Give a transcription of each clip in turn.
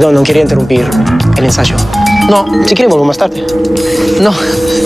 Perdón, no quería interrumpir el ensayo. No, si quiere vuelvo más tarde. No,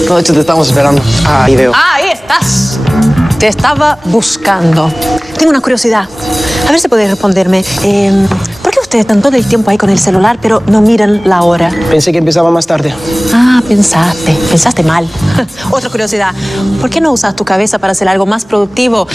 no, de hecho te estamos esperando. Ah, ahí veo. Ah, ahí estás. Te estaba buscando. Tengo una curiosidad. A ver si puedes responderme. Eh, ¿Por qué ustedes están todo el tiempo ahí con el celular, pero no miran la hora? Pensé que empezaba más tarde. Ah, pensaste. Pensaste mal. Otra curiosidad. ¿Por qué no usas tu cabeza para hacer algo más productivo?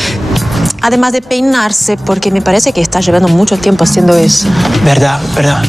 Además de peinarse, porque me parece que estás llevando mucho tiempo haciendo eso. Verdad, verdad.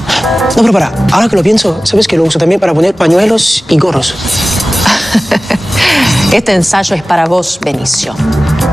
No, pero para, ahora que lo pienso, ¿sabes que lo uso también para poner pañuelos y gorros? Este ensayo es para vos, Benicio.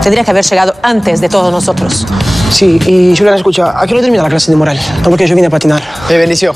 Tendrías que haber llegado antes de todos nosotros. Sí, y Juliana, escucha, ¿a qué hora termina la clase de moral? No, porque yo vine a patinar. Eh, Benicio,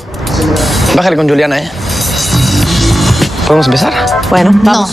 bájale con Juliana, ¿eh? ¿Podemos empezar? Bueno, No. vamos.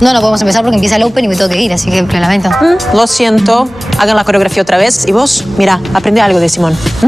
No, no podemos empezar porque empieza el Open y me tengo que ir, así que lo lamento. Mm, Lo siento. Hagan la coreografía otra vez. Y vos, mira, aprende algo de Simón. ¿Mm?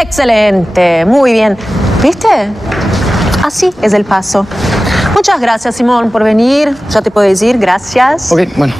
Excelente, muy bien. ¿Viste? Así es el paso. Muchas gracias, Simón, por venir. Ya te puedes ir, gracias. Ok, bueno.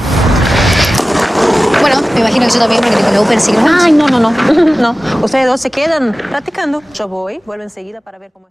Bueno, me imagino que yo también porque así que nos vamos. Ay, no, no, no. No, ustedes dos se quedan practicando. Yo voy, vuelvo enseguida para ver cómo...